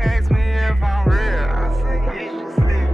ask me if I'm real. I say you should sleep.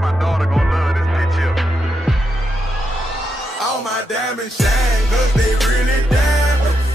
My daughter gon' love this bitch. All my diamonds shine, cause they really diamonds.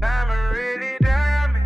Diamond really diamond.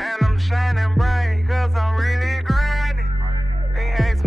And I'm shining bright cause I'm really grinding. They ask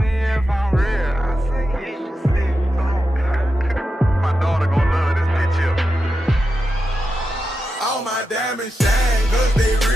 my diamonds shine, cause they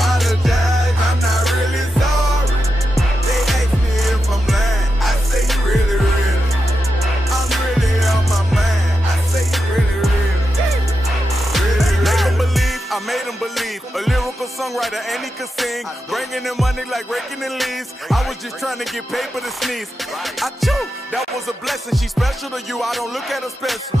made 'em believe. A lyrical songwriter, and he could sing. Bringing in money like raking in leaves. I was just trying to get paper to sneeze. I chew, that was a blessing. She special to you, I don't look at her special.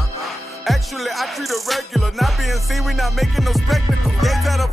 Actually, I treat her regular. Not being seen, we not making no spectacle. Gave that a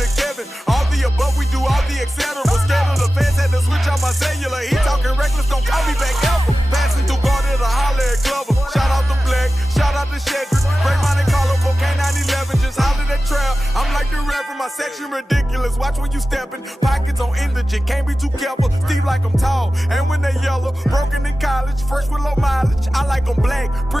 section, ridiculous. Watch when you stepping, pockets on indigent, can't be too careful. Steve like I'm tall, and when they yellow, broken in college, fresh with low mileage. I like them black. Pray-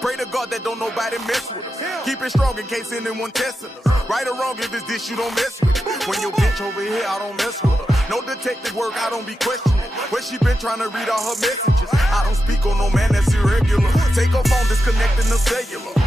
Pray to God that don't nobody mess with us. Keep it strong in case anyone testing us. Right or wrong, if it's this, you don't mess with it. When your bitch over here, I don't mess with her. No detective work, I don't be questioning. Where she been trying to read all her messages. I don't speak on no man that's irregular. Take her phone, disconnecting the cellular.